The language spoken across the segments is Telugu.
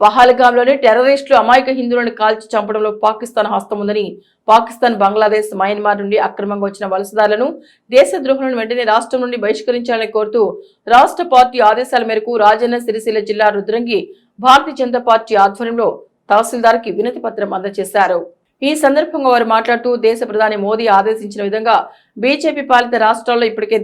పహల్గాంలోని టెర్రరిస్టులు అమాయక హిందువులను కాల్చి చంపడంలో పాకిస్తాన్ హస్తం ఉందని పాకిస్తాన్ బంగ్లాదేశ్ మయన్మార్ నుండి అక్రమంగా వచ్చిన వలసదారులను దేశద్రోహులను వెంటనే రాష్ట్రం నుండి బహిష్కరించాలని కోరుతూ రాష్ట్ర పార్టీ ఆదేశాల మేరకు రాజన్న సిరిసిల్ల జిల్లా రుద్రంగి భారతీయ జనతా పార్టీ ఆధ్వర్యంలో తహసీల్దార్కి వినతి పత్రం అందజేశారు. ఈ సందర్భంగా వారు మాట్లాడుతూ దేశ ప్రధాని మోదీ ఆదేశించిన విధంగా బీజేపీ పాలిత రాష్ట్రాల్లో ఇప్పటికే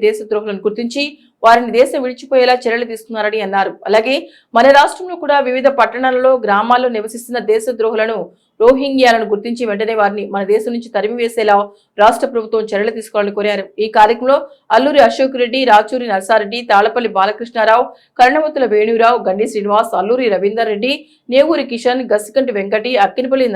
దేశద్రోహులను గుర్తించి వారిని దేశం విడిచిపోయేలా చర్యలు తీసుకున్నారని అన్నారు. అలాగే మన రాష్ట్రంలో కూడా వివిధ పట్టణాలలో గ్రామాల్లో నివసిస్తున్న దేశద్రోహులను రోహింగ్యాలను గుర్తించి వెంటనే వారిని మన దేశం నుంచి తరిమివేసేలా రాష్ట్ర ప్రభుత్వం చర్యలు తీసుకోవాలని కోరారు. ఈ కార్యక్రమంలో అల్లూరి అశోక్ రెడ్డి రాచూరి నర్సారెడ్డి తాళపల్లి బాలకృష్ణారావు కర్ణవతుల వేణురావు గండి శ్రీనివాస్ అల్లూరి రవీందర్ రెడ్డి నేవూరి కిషన్ గసికంటి వెంకటి అక్కినపల్లి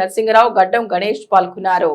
నరసింహరావు గడ్డం గణేష్ పాల్గొన్నారు.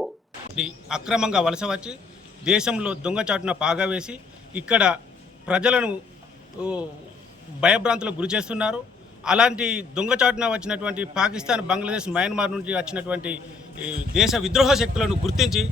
అక్రమంగా వలస వచ్చి దేశంలో దొంగచాటున పాగా వేసి ఇక్కడ ప్రజలను భయభ్రాంతులకు గురి చేస్తున్నారు. అలాంటి దొంగచాటున వచ్చినటువంటి పాకిస్తాన్ బంగ్లాదేశ్ మయన్మార్ నుండి వచ్చినటువంటి దేశ విద్రోహ శక్తులను గుర్తించి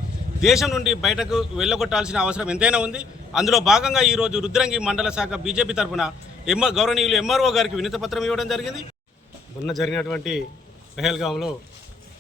దేశం నుండి బయటకు వెళ్ళగొట్టాల్సిన అవసరం ఎంతైనా ఉంది. అందులో భాగంగా ఈరోజు రుద్రంగి మండల శాఖ బీజేపీ తరఫున ఎమ్మ గౌరవనీయులు ఎంఆర్ఓ గారికి వినతి పత్రం ఇవ్వడం జరిగింది. మొన్న జరిగినటువంటి పెహల్గాంలో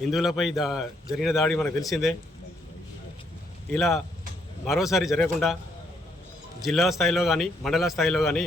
హిందువులపై దా జరిగిన దాడి మనకు తెలిసిందే. ఇలా మరోసారి జరగకుండా జిల్లా స్థాయిలో కానీ మండల స్థాయిలో కానీ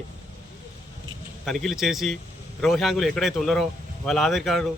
తనిఖీలు చేసి రోహ్యాంగులు ఎక్కడైతే ఉన్నారో వాళ్ళ ఆధార్ కార్డు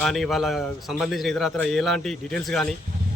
కానీ వాళ్ళ సంబంధించిన ఇతరత్ర ఎలాంటి డీటెయిల్స్ కానీ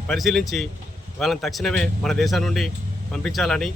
పరిశీలించి వాళ్ళని తక్షణమే మన దేశం నుండి పంపించాలని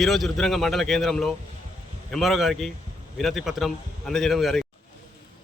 ఈరోజు రుద్రంగ మండల కేంద్రంలో ఎంఆర్ఓ గారికి వినతి పత్రం అందజేయడం జరిగింది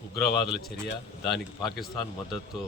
ఉగ్రవాదుల చర్య దానికి పాకిస్తాన్ మద్దతు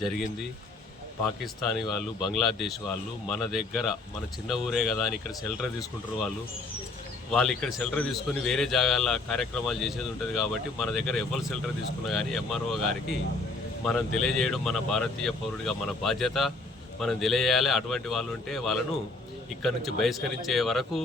జరిగింది. పాకిస్తానీ వాళ్ళు బంగ్లాదేశ్ వాళ్ళు మన దగ్గర మన చిన్న ఊరే కదా అని ఇక్కడ సెల్టర్ తీసుకుంటారు వాళ్ళు. వాళ్ళు ఇక్కడ సెల్టర్ తీసుకుని వేరే జాగాల కార్యక్రమాలు చేసేది ఉంటుంది కాబట్టి మన దగ్గర ఎవరు సెల్టర్ తీసుకున్నా కానీ ఎంఆర్ఓ గారికి మనం తెలియజేయడం మన భారతీయ పౌరుడిగా మన బాధ్యత. మనం తెలియజేయాలి. అటువంటి వాళ్ళు ఉంటే వాళ్ళను ఇక్కడ నుంచి బహిష్కరించే వరకు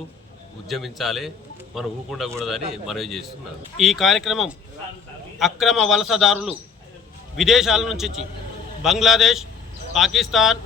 ఉద్యమించాలి. మనం ఊకుండకూడదని మనవి చేస్తున్నారు. ఈ కార్యక్రమం అక్రమ వలసదారులు విదేశాల నుంచి బంగ్లాదేశ్ పాకిస్తాన్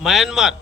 మయన్మార్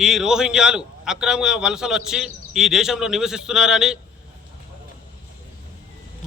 ఈ రోహింగ్యాలు అక్రమంగా వలసలు వచ్చి ఈ దేశంలో నివసిస్తున్నారని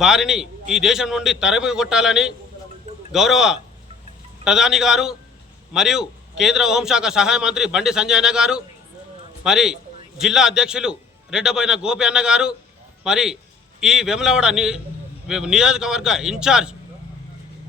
వారిని ఈ దేశం నుండి తరిమి కొట్టాలని గౌరవ ప్రధాని గారు మరియు కేంద్ర హోంశాఖ సహాయ మంత్రి బండి సంజయన గారు మరి జిల్లా అధ్యక్షులు రెడ్డబోయిన గోపి అన్న గారు మరి ఈ వెమలవాడ ని- నియోజకవర్గ ఇన్ఛార్జ్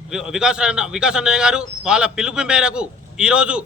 వికాస వికాస్ అన్న- వికాస్ అన్నయ్య గారు వాళ్ళ పిలుపు మేరకు ఈరోజు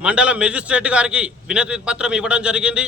మండలం మెజిస్ట్రేట్ గారికి వినతి పత్రం ఇవ్వడం జరిగింది.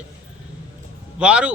వారు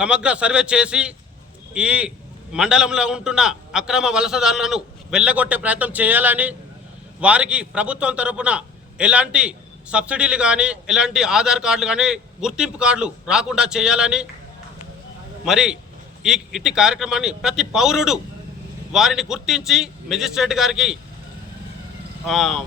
సమగ్ర సర్వే చేసి ఈ మండలంలో ఉంటున్న అక్రమ వలసదారులను వెళ్ళగొట్టే ప్రయత్నం చేయాలని వారికి ప్రభుత్వం తరపున ఎలాంటి సబ్సిడీలు కానీ ఎలాంటి ఆధార్ కార్డులు కానీ గుర్తింపు కార్డులు రాకుండా చేయాలని మరి ఈ ఇట్టి కార్యక్రమాన్ని ప్రతి పౌరుడు వారిని గుర్తించి మెజిస్ట్రేట్ గారికి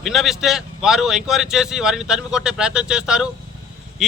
విన్నవిస్తే వారు ఎంక్వైరీ చేసి వారిని తరిమి కొట్టే ప్రయత్నం చేస్తారు.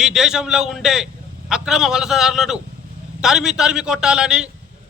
ఈ దేశంలో ఉండే అక్రమ వలసదారులను తరిమి తరిమి కొట్టాలని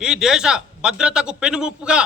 ఈ దేశ భద్రతకు పెనుముప్పుగా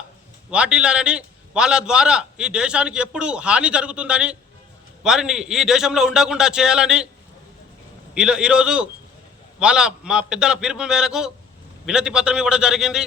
వాటిల్లాలని వాళ్ళ ద్వారా ఈ దేశానికి ఎప్పుడు హాని జరుగుతుందని వారిని ఈ దేశంలో ఉండకుండా చేయాలని ఈలో ఈరోజు వాళ్ళ మా పెద్దల పిలుపు మేరకు వినతి పత్రం ఇవ్వడం జరిగింది.